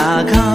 他看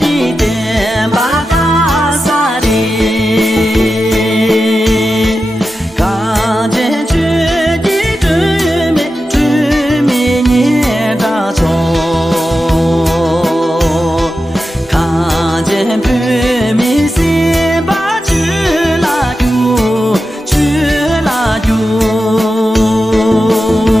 Oh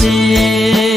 chi.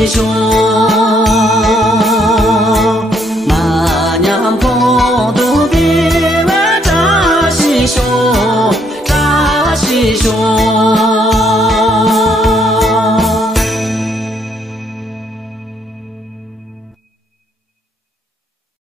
你说。